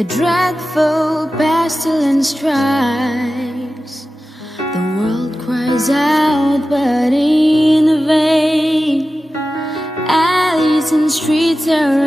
A dreadful pestilence strikes. The world cries out, but in vain. Alleys and streets are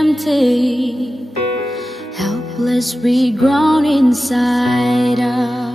empty. Helpless, we groan inside us.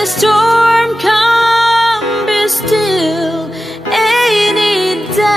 The storm come, be still, ain't it done?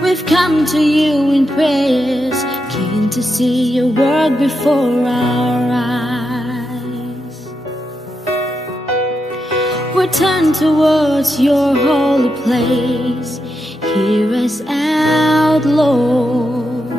We've come to you in prayers, keen to see your work before our eyes. We're turned towards your holy place. Hear us out, Lord.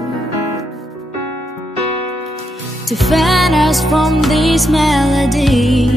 To fan us from this melody.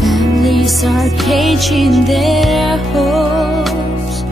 Families are caging their hopes.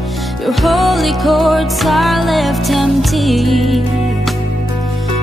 Your holy courts are left empty.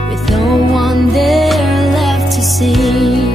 With no one there left to sing.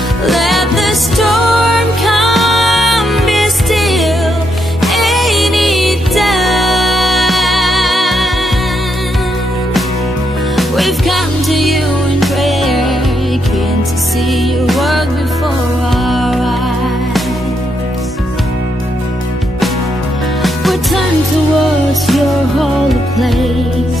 Towards your holy place.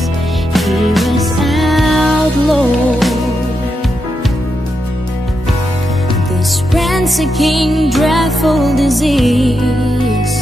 Hear us out, Lord. This ransacking, dreadful disease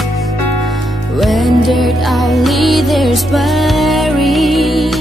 rendered our leaders buried.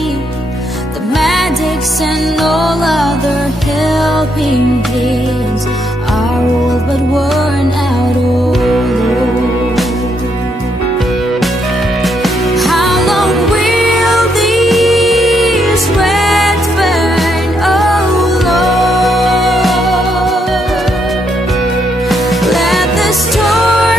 The medics and all other helping hands are all but worn out.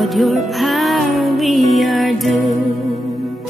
Without your power, we are doomed.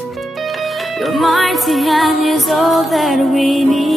Your mighty hand is all that we need.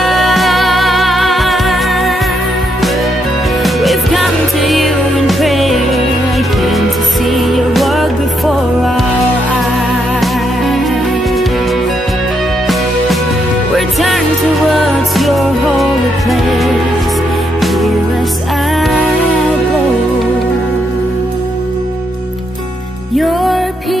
Your peace.